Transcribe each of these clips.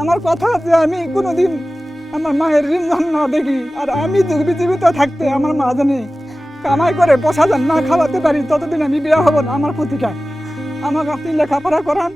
আমার কথা যে আমি কোনোদিন আমার মায়ের ঋণ না দেখি, আর আমি জীবিত থাকতে আমার মা জানি, কামাই করে পোষা যান, না খাওয়াতে পারি, ততদিন আমি বিয়ে হব না, আমার প্রতিকার আমাকে আপনি লেখাপড়া করান।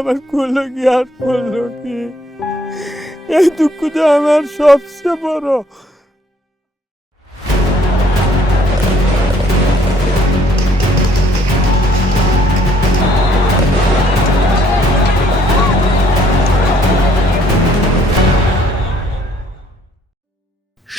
আমার আর কি? এই দুঃখটা আমার সবচেয়ে বড়।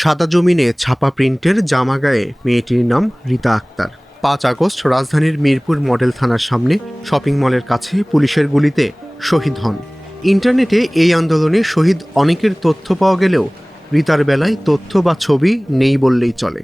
সাদা জমিনে ছাপা প্রিন্টের জামা গায়ে মেয়েটির নাম রীতা আক্তার। পাঁচ আগস্ট রাজধানীর মিরপুর মডেল থানার সামনে শপিং মলের কাছে পুলিশের গুলিতে শহীদ হন। ইন্টারনেটে এই আন্দোলনে শহীদ অনেকের তথ্য পাওয়া গেলেও রীতার বেলায় তথ্য বা ছবি নেই বললেই চলে।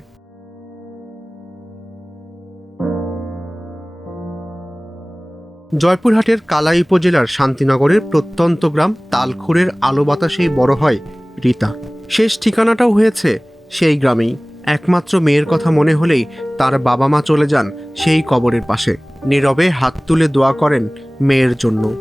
জয়পুরহাটের কালাই উপজেলার শান্তিনগরের প্রত্যন্ত গ্রাম তালখুরের আলো বাতাসেই বড় হয় রীতা। শেষ ঠিকানাটাও হয়েছে সেই গ্রামেই। একমাত্র মেয়ের কথা মনে হলেই তার বাবা মা চলে যান সেই কবরের পাশে। নীরবে হাত তুলে দোয়া করেন মেয়ের জন্য।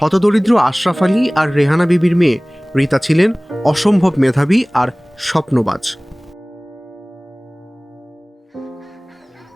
হতদরিদ্র আশরাফ আলী আর রেহানা বিবির মেয়ে রীতা ছিলেন অসম্ভব মেধাবী আর স্বপ্নবাজ।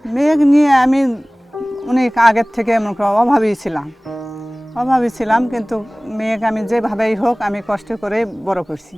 মেয়েকে নিয়ে আমি অনেক আগের থেকে মনে অভাবী ছিলাম। অভাবী ছিলাম, কিন্তু মেয়েকে আমি যেভাবেই হোক আমি কষ্ট করে বড় করছি।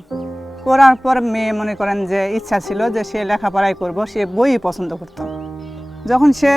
করার পর মেয়ে মনে করেন যে ইচ্ছা ছিল যে সে লেখাপড়াই করব, সে বই পছন্দ করত। যখন সে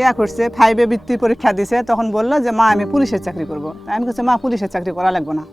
ইয়া করছে ফাইভে বৃত্তি পরীক্ষা দিছে, তখন বলল যে, মা, আমি পুলিশের চাকরি করব। আমি বলছি মা, পুলিশের চাকরি করা লাগবে না,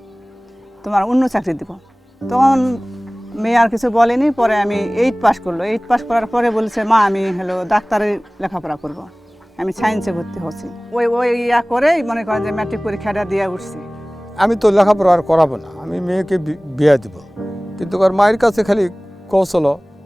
তোমার অন্য চাকরি দিব। তখন মেয়ে আর কিছু বলেনি, পরে আমি এইট পাস করল। এইট পাস করার পরে বলছে, মা, আমি হলো ডাক্তারের লেখাপড়া করব। আমি সায়েন্সে ভর্তি হচ্ছি ওই ওই ইয়া করেই মনে করেন যে ম্যাট্রিক পরীক্ষাটা দিয়ে উঠছি। আমি তো লেখাপড়া আর করাবো না আমি মেয়েকে বিয়ে দিব। কিন্তু ওর মায়ের কাছে খালি কৌশল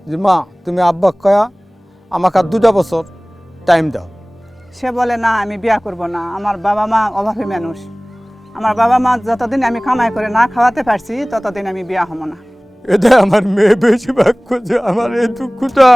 যে মা তুমি আব্বা কয়া আমাকে আর দুটা বছর টাইম দাও। সে বলে না আমি বিয়া করব না। আমার বাবা মা অভাবী মানুষ। আমার বাবা মা যতদিন আমি কামাই করে না খাওয়াতে পারছি ততদিন আমি বিয়া হব না। এটা আমার মেয়ে বেশি ভাগ করছে আমার এই দুঃখটা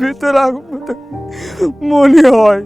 ভিতরে মনে হয়।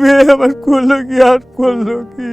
মেয়ে আমার করল কি, আর করল কি?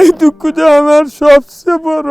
এই দুঃখটা আমার সবচেয়ে বড়।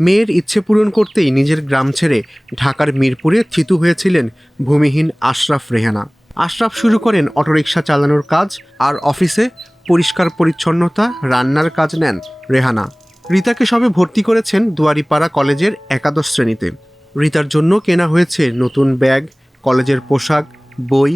মেয়ের ইচ্ছে পূরণ করতেই নিজের গ্রাম ছেড়ে ঢাকার মিরপুরে থিতু হয়েছিলেন ভূমিহীন আশরাফ রেহানা। আশরাফ শুরু করেন অটোরিকশা চালানোর কাজ, আর অফিসে পরিষ্কার পরিচ্ছন্নতা রান্নার কাজ নেন রেহানা। রিতাকে সবে ভর্তি করেছেন দুয়ারিপাড়া কলেজের একাদশ শ্রেণীতে। রিতার জন্য কেনা হয়েছে নতুন ব্যাগ, কলেজের পোশাক, বই,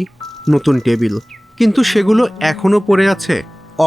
নতুন টেবিল। কিন্তু সেগুলো এখনও পড়ে আছে,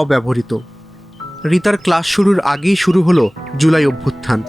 অব্যবহৃত। রিতার ক্লাস শুরুর আগেই শুরু হলো জুলাই অভ্যুত্থান,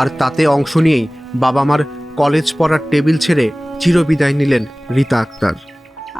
আর তাতে অংশ নিয়েই বাবা মার কলেজ পড়ার টেবিল ছেড়ে চিরবিদায় নিলেন রীতা আক্তার।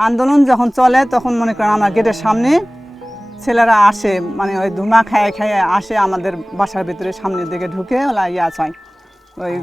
আন্দোলন যখন চলে, তখন মনে করেন আমার গেটের সামনে ছেলেরা আসে মানে ওই ধুমা খায় খায়, আসে আমাদের বাসার ভিতরে, সামনের দিকে ঢুকে ওলা ইয়া চায়। ওই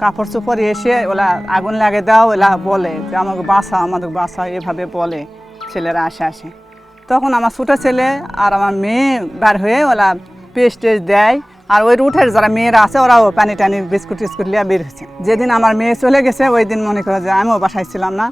কাপড় চোপড় এসে ওলা আগুন লাগে দাও, ওলা বলে যে, আমাকে বাসা আমাদের বাসা এভাবে বলে। ছেলেরা আসে আসে। তখন আমার ছোটো ছেলে আর আমার মেয়ে বার হয়ে ওলা পেস্ট টেস্ট দেয়। আর ওই রুটের যারা মেয়েরা আছে, ওরাও পানি টানি, বিস্কুট টিস্কুট লিয়ে বের হয়েছে যেদিন আমার মেয়ে চলে গেছে, ওই দিন মনে করো যে আমিও বাসায় ছিলাম না।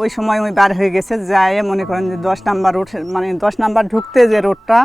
ওই সময় ওই বার হয়ে গেছে যায় মনে করেন যে দশ নাম্বার রুট মানে দশ নাম্বার ঢুকতে যে রোডটা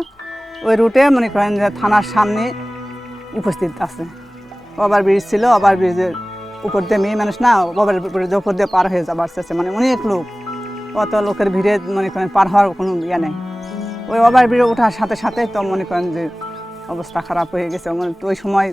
ওই রুটে মনে করেন যে থানার সামনে উপস্থিত আছে। ওভার ব্রিজ ছিল, ওভার ব্রিজের উপর দিয়ে মেয়ে মানুষ না, ওভার ব্রিজের উপর দিয়ে পার হয়ে যাবার চেষ্টা মানে অনেক লোক। অত লোকের ভিড়ে মনে করেন পার হওয়ার কোনো ইয়ে নেই। ওই ওভার ব্রিজে ওঠার সাথে সাথে তো মনে করেন যে অবস্থা খারাপ হয়ে গেছে। মানে ওই সময়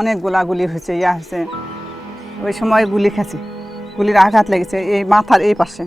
অনেক গোলাগুলি হয়েছে, ইয়া হয়েছে। ওই সময় গুলি খেয়েছে। গুলির আঘাত লেগেছে এই মাথার এই পাশে।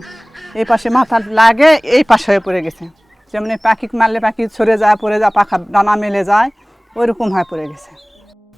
এই পাশে মাথার লাগে, এই পাশে হয়ে পড়ে গেছে। যেমন পাখি মারলে পাখি ছড়ে যায়, পড়ে যায়, পাখা ডানা মেলে যায় ওই রকম হয়ে পড়ে গেছে।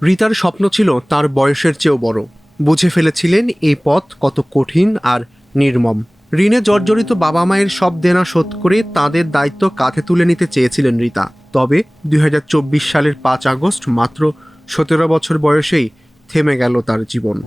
রীতার স্বপ্ন ছিল তার বয়সের চেয়েও বড়। বুঝে ফেলেছিলেন এই পথ কত কঠিন আর নির্মম। ঋণে জর্জরিত বাবা মায়ের সব দেনা শোধ করে তাদের দায়িত্ব কাঁধে তুলে নিতে চেয়েছিলেন রীতা। তবে দুই হাজার চব্বিশ সালের পাঁচ আগস্ট মাত্র সতেরো বছর বয়সেই থেমে গেল তার জীবন।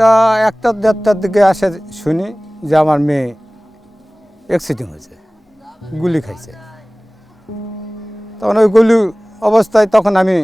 তা একটা দেড়টার দিকে আসে শুনি যে আমার মেয়ে অ্যাক্সিডেন্ট হয়েছে, গুলি খাইছে। তখন ওই গুলি অবস্থায় তখন আমি,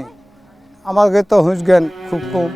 আমাকে তো হুঁশ জ্ঞান খুব কম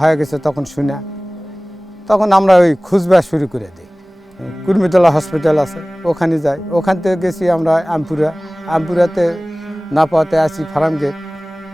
হয়ে গেছে তখন শুনে। তখন আমরা ওই খুঁজবা শুরু করে দিই। কুর্মিতলা হসপিটাল আছে, ওখানে যাই। ওখান থেকে গেছি আমরা আমপুরা। আমপুরাতে না পাওয়াতে আসি ফার্ম গেট।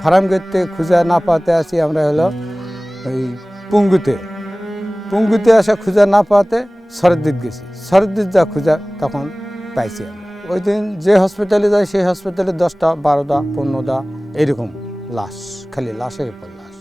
ফার্ম গেট থেকে খুঁজে না পাওয়াতে আসি আমরা হলো ওই পুঙ্গুতে। পুঙ্গুতে আসা খুঁজে না পাওয়াতে শরদ্দিত গেছি। শরদ্দিত যা খুঁজা তখন পাইছি ওই দিন যে হসপিটালে যাই, সেই হসপিটালে দশটা, বারোটা, পনেরোটা এরকম লাশ, খালি লাশের পর লাশ।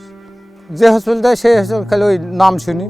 যে হসপিটাল যায় সেই হসপিটাল খালি ওই নাম শুনি,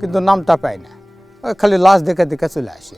কিন্তু নামটা পাই না। খালি লাশ দেখে দেখে চলে আসি।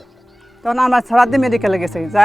তখন আমরা সরাদ্দি মেডিকেলে গেছি। যা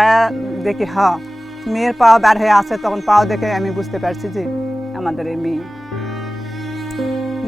দেখি হ্যাঁ মেয়ের পাও বের হয়ে আছে, তখন পাও দেখে আমি বুঝতে পারছি যে আমাদের এই মেয়ে।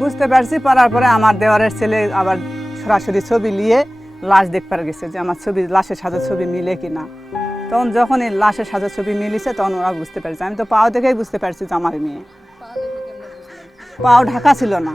বুঝতে পারছি পারার পরে আমার দেওয়ারের ছেলে আবার সরাসরি ছবি নিয়ে লাশ দেখতে গেছে যে আমার ছবি, লাশের সাথে ছবি মিলে কি না তখন যখন এই লাশের সাথে ছবি মিলিছে, তখন ওরা বুঝতে পারছে। আমি তো পাও দেখেই বুঝতে পারছি যে আমার মেয়ে। পাও ঢাকা ছিল না,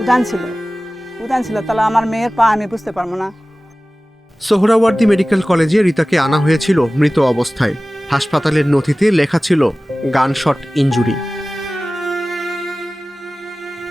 উদান ছিল। উদান ছিল তাহলে আমার মেয়ের পা আমি বুঝতে পারব না। সোহরাওয়ার্দী মেডিকেল কলেজে রিতাকে আনা হয়েছিল মৃত অবস্থায়। হাসপাতালের নথিতে লেখা ছিল গানশট ইঞ্জুরি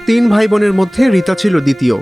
তিন ভাই বোনের মধ্যে রিতা ছিল দ্বিতীয়।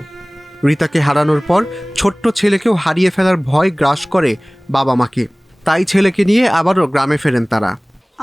রিতাকে হারানোর পর ছোট্ট ছেলেকেও হারিয়ে ফেলার ভয় গ্রাস করে বাবা মাকে তাই ছেলেকে নিয়ে আবারও গ্রামে ফেরেন তারা।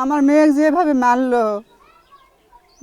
আমার মেয়ে যেভাবে মারলো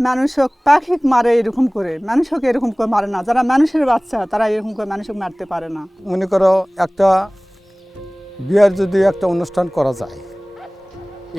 মানুষ হোক পাখি মারে এরকম করে, মানুষ হোক এরকম করে মারে না। যারা মানুষের বাচ্চা, তারা এরকম করে মানুষকে মারতে পারে না। মনে করো একটা বিয়ার যদি একটা অনুষ্ঠান করা যায়,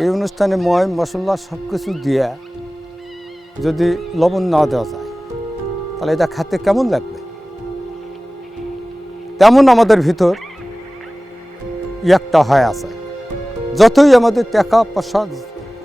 এই অনুষ্ঠানে ময় মশলা সব কিছু দিয়ে যদি লবণ না দেওয়া যায়, তাহলে এটা খেতে কেমন লাগবে? তেমন আমাদের ভিতর একটা হয় আছে। যতই আমাদের টাকা, পয়সা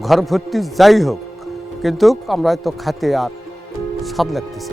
ঘর ভর্তি যাই হোক কিন্তু আমরা তো খাতে আর স্বাদ লাগতেছে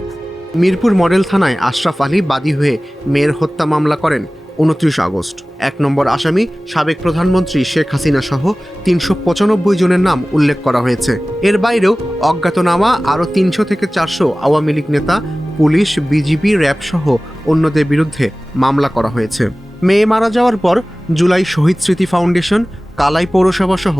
মিরপুর মডেল থানায় আশরাফ আলী বাদী হয়ে মেয়ের হত্যা মামলা করেন উনত্রিশ আগস্ট। এক নম্বর আসামি, সাবেক প্রধানমন্ত্রী শেখ হাসিনা সহ তিনশো পঁচানব্বই জনের নাম উল্লেখ করা হয়েছে। এর বাইরেও অজ্ঞাতনামা, আরও তিনশো থেকে চারশো আওয়ামী লীগ নেতা, পুলিশ, বিজিবি, র্যাব সহ অন্যদের বিরুদ্ধে মামলা করা হয়েছে। মেয়ে মারা যাওয়ার পর জুলাই শহীদ স্মৃতি ফাউন্ডেশন, কালাই পৌরসভা সহ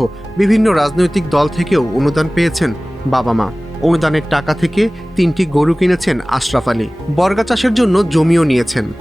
বিভিন্ন রাজনৈতিক দল থেকেও অনুদান পেয়েছেন বাবা মা। অনুদানের টাকা থেকে তিনটি গরু কিনেছেন আশরাফ আলী। বর্গা চাষের জন্য জমিও নিয়েছেন।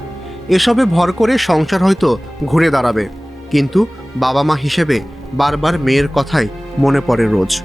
এসবে ভর করে সংসার হয়তো ঘুরে দাঁড়াবে। কিন্তু বাবা মা হিসেবে বারবার মেয়ের কথাই মনে পড়ে রোজ।